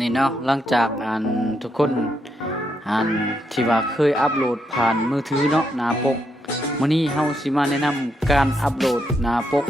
นี่เนาะหลังจากอ่านทุกคนอ่านที่ว่าเคยอัปโหลดผ่านมือถือเนาะหน้าปกมื้อนี้เฮาสิมาแนะนำการอัปโหลดหน้าปก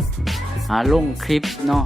หาลงคลิปเนาะ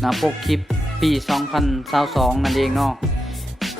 หน้าปกคลิปปี 2022นั่นเองเนาะ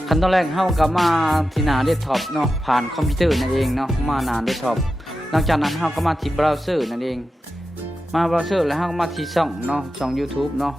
ขั้นตอนแรกเฮาก็มาที่หน้าเดสก์ท็อปเนาะผ่านคอมพิวเตอร์นั่นเองเนาะมาหน้าเดสก์ท็อปหลังจากนั้นเฮาก็มาที่เบราว์เซอร์นั่นเอง มาเบราว์เซอร์แล้วเฮาก็มาที่ช่องเนาะช่อง YouTube เนาะ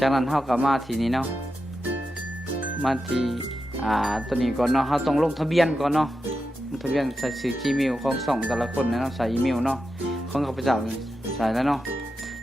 จากนั้นเฮาก็มาที่นี้เนาะ มาที่อ่าตัวนี้ก่อนเนาะเราต้องลงทะเบียนก่อนเนาะลงทะเบียนใส่ชื่อ Gmail ของสองแต่ละคนนะเนาะใส่อีเมลเนาะของข้าพเจ้านี่ใส่แล้วเนาะ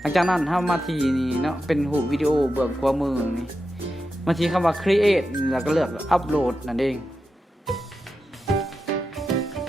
หลังจากนั้นเรามาที่นี่เนาะเป็นรูวิดีโอเบื้องขวามือนี่มาที่คำว่า create แล้วก็เลือกอัปโหลดนั่นเอง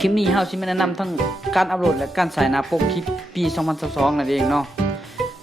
คลิปนี้เฮาสิมาแนะนำทั้งการอัปโหลดและการใส่หน้าปกคลิปปี 2022นั่นเองเนาะ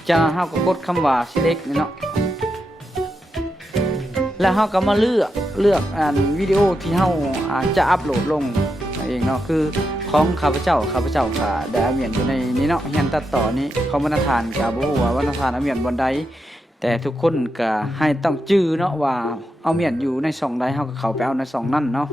จากนั้นเฮาก็กดคำว่า select เนาะ แล้วเราก็มาเลือกเลือกอันวิดีโอที่เราอาจจะอัปโหลดลงเองเนาะคือของข้าพเจ้าข้าพเจ้าก็ได้อาเมียนอยู่ในนี้เนาะเฮียนตัดต่อนี้เของบรรทานกับบ่ฮู้ว่าบรรทานอาเมียนบนใดแต่ทุกคนก็ให้ต้องจื้อเนาะว่าเอาเมียนอยู่ในช่องใดเฮาก็เข้าไปเอาในช่องนั้นเนาะ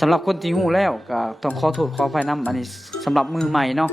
สำหรับคนที่ฮู้แล้วก็ต้องขอโทษขออภัยนํอันนี้สำหรับมือใหม่เนาะ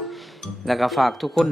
แล้วก็ฝากทุกคน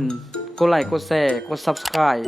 กดไลค์กดแชร์กด Subscribe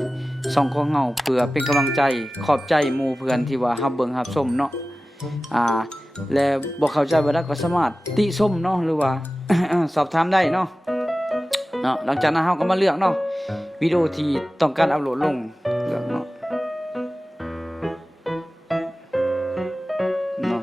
ส่องของเฮาเพื่อเป็นกำลังใจขอบใจหมู่เพื่อนที่ว่ารับเบิงรับชมเนาะอ่าและบ่เข้าใจบ่ได้ก็สามารถติชมเนาะหรือว่า สอบถามได้เนาะเนาะหลังจากนั้นเฮาก็มาเลือกเนาะวิดีโอที่ต้องการอัปโหลดลงเลือกเนาะเนาะ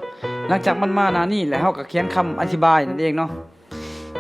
หลังจากมันมาหนานี่แล้วเฮาก็เขียนคำอธิบายนั่นเองเนาะ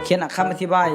เขียนคำอธิบาย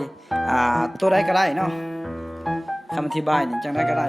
อ่าตัวใดก็ได้เนาะำอธิบายนี่จังได้ก็ได้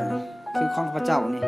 คือของข้าพเจ้านี่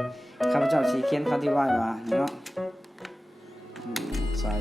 ข้าพเจ้าสีเขียนคำอธิบายว่าเนาะใส่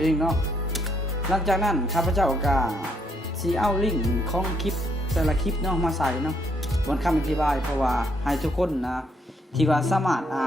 เองเนาะหลังจากนั้นข้าพเจ้าก็สีเอาลิงก์ของคลิปแต่ละคลิปเนาะมาใส่เนาะบนคำอธิบายเพราะว่าให้ทุกคนนะ ที่ว่าสามารถอ่า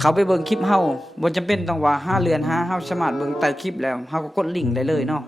เขาไปเบิ่งคลิปเฮาบ่จำเป็นต้องว่าห้าเรือนห้าเฮาสามารถเบิ่งใต้คลิปแล้วเฮาก็กดลิงก์ได้เลยเนาะ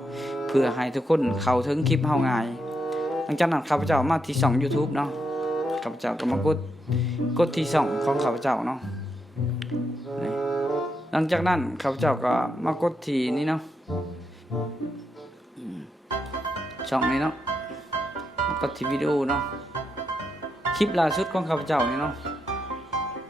เพื่อให้ทุกคนเข้าถึงคลิปเฮาง่าย หลังจากนั้นข้าพเจ้ามาที่ช่อง YouTube เนาะข้าพเจ้าก็มากดกดที่ช่องของข้าพเจ้าเนาะหลังจากนั้นข้าพเจ้าก็มากดที่นี่เนาะช่องนี้เนาะก็ที่วิดีโอเนาะ คลิปล่าสุดของข้าพเจ้านี่เนาะ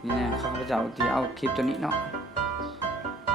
นี่นะข้าพเจ้าที่เอาคลิปตัวนี้เนาะ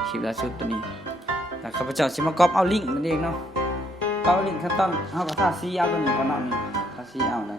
คลิปล่าสุดตัวนี้แต่ข้าพเจ้าสิมาก๊อปเอาลิงก์มันเองเนาะก๊อปเอาลิงก์ขั้นตอนเฮาก็ท่าซีเอาตัวนี้ก่อนเนาะนี่ท่าซีเอาเลย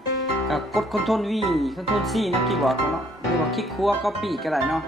ก็กดคอนโทรลวีคอนโทรลซีนะคีย์บอร์ดเนาะหรือว่าคลิกคัวก็ปีก็ได้เนาะ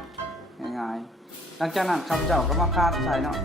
ง่ายๆหลังจากนั้นข้าพเจ้าก็มาพาดใส่เนาะ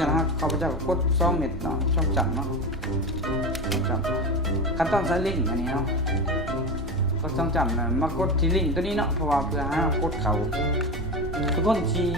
หลังจากนั้นข้าพเจ้ากดซ่องเน็ตเนาะช่องจับเนาะครับขั้นตอนใช้ลิงก์อันนี้เนาะก็ต้องจำนะมากดที่ลิงก์ตัวนี้เนาะเพราะว่าเพื่อให้ากดเขาทุกคนที่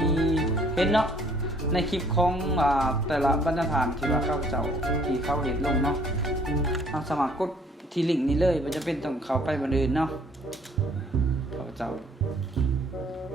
เห็นเนาะในคลิปของอแต่ละบรรทัดฐานที่ว่าเข้าเจ้าที่เขาเห็นลงเนาะเราสามารกดที่ลิงก์นี้เลยมันจะเป็นต้องเขาไปบนอื่นเนาะเขาเจ้า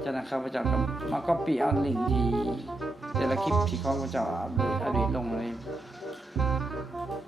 จากนั้นข้าพเจ้าก็มาก็ปีเอาลิงทีแต่ละคลิปที่เขาพเจ้าอัปเดตอัปเดตลงเลย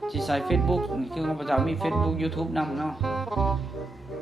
ที่ใช้ Facebook นี่คือข้าพเจ้ามี Facebook YouTube นำเนาะ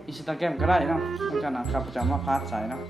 Instagram ก็ได้เนาะนอกจากนั้นข้าพเจ้ามาพาร์ทใส่เนาะ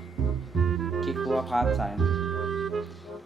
คลิกคัวพาร์ทใส่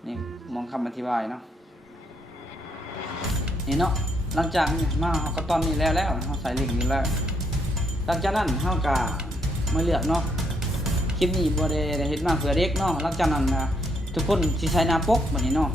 นี่มองคำอธิบายเนาะนี่เนาะหลังจากนี้มาเฮาก็ตอนนี้แล้วแล้วเฮาใส่ลิงก์นี้แล้วหลังจากนั้นเฮาก็มาเลือกเนาะ ลิปนี้บ่ได้เฮ็ดมาเพื่อเด็กเนาะหลังจากนั้นนะทุกคนสิใช้นาปกบัดนี้เนาะ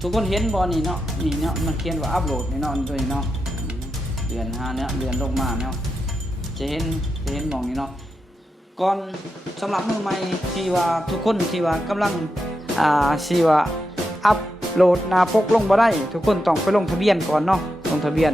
ทุกคนเห็นบอนี่เนาะนี่เนาะมันเขียนว่าอัปโหลดนี่เนาะตัวนี้เนาะเดือนห้าเนี่ยเดือนลงมาเนาะจะเห็นจะเห็นมองนี้เนาะก่อนสำหรับมือใหม่ที่ว่าทุกคนที่ว่ากำลังอ่าที่ว่าอัปโหลดนาปกลงบ่ได้ ทุกคนต้องไปลงทะเบียนก่อนเนาะลงทะเบียน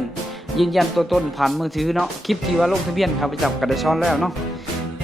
ยืนยันตัวตนผ่านมือถือเนาะคลิปที่ว่าลงทะเบียนครับไปจับกระดาษช้อนแล้วเนาะ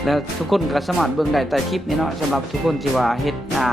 แล้วทุกคนก็สามารถเบิ่งได้ใต้คลิปนี้เนาะสำหรับทุกคนที่ว่าเฮ็ดอ่า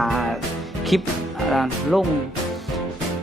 คลิปลง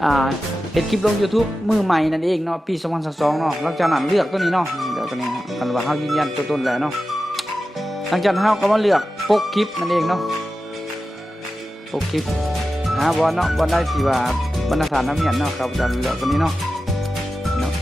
อ่าเห็ดคลิปลง YouTube มือใหม่นั่นเองเนาะปี2022เนาะหลังจากนั้นเลือกตัวนี้เนาะเลือกตัวนี้กันว่าเฮายืนยันตัวตนแล้วเนาะหลังจากนั้นเฮาก็มาเลือกปกคลิปนั่นเองเนาะปกคลิปหาบอลเนาะบอลได้ที่ว่าบรรณาฐานน้ำเหียนเนาะครับอาจารย์เหลือคนนี้เนาะเนาะ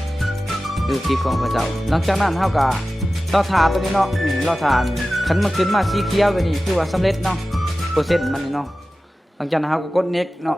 ดูคลิปของพระเจ้าหลังจากนั้นเท่ากับเราทานตัวนี้เนาะนี่เราทาน ขันมันขึ้นมาสีเขียวตัวนี้คือว่าสำเร็จเนาะเปอร์เซ็นต์มันนี่เนาะหลังจากนั้นเราก็กดเน็กเนาะ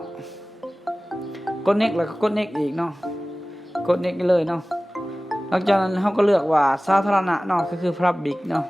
กดเน็กแล้วก็กดเน็กอีกเนาะกดเน็กเลยเนาะหลังจากนั้นเราก็เลือกว่าสาธารณะเนาะก็คือ public เนาะ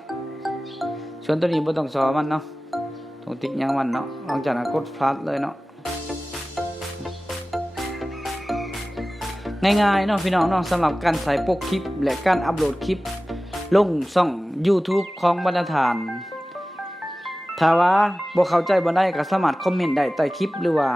ส่วนตัวนี้บ่ต้องสอมันเนาะตรงติ๊กยังมันเนาะหลังจากนั้นกดพลัสเลยเนาะง่ายๆเนาะพี่น้องเนาะสำหรับการใส่ปกคลิป และการอัปโหลดคลิป ลงช่อง YouTube ของบรรณาฐาน ถ้าว่าบ่เข้าใจบ่ได้ก็สามารถคอมเมนต์ได้ใต้คลิปหรือว่า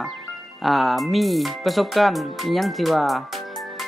อ่ามีประสบการณ์อิหยังที่ว่า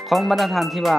ของบรรณาฐานที่ว่า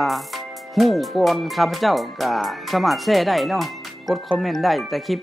ฮู้ก่อนข้าพเจ้าก็สามารถแชร์ได้เนาะกดคอมเมนต์ได้ใต้คลิป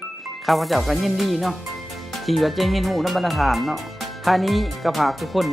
ข้าพเจ้าก็ยินดีเนาะที่ว่าจะเห็นหูน้ำบรรณาฐานเนาะท่านี้ก็ฝากทุกคน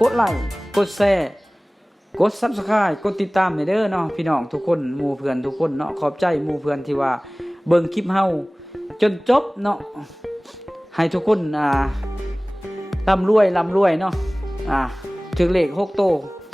กดไลค์กดแชร์ กดซับสไครต์กดติดตามให้เด้อเนาะพี่น้องทุกคนหมู่เพื่อนทุกคนเนาะขอบใจหมู่เพื่อนที่ว่าเบิ่งคลิปเฮาจนจบเนาะให้ทุกคนอ่าร่ำรวยร่ำรวยเนาะอ่าถึงเลขหกโต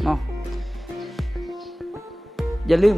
เนาะอย่าลืม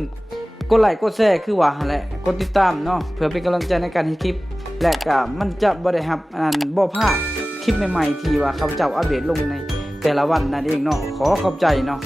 กดไลค์กดแชร์คือว่าแหละกดติดตามเนาะเพื่อเป็นกำลังใจในการเฮ็ดคลิป และก็มันจะบ่ได้รับอันบ่พลาดคลิปใหม่ๆที่ว่าเขาเจ้าอัปเดตลงในแต่ละวันนั่นเองเนาะขอขอบใจเนาะ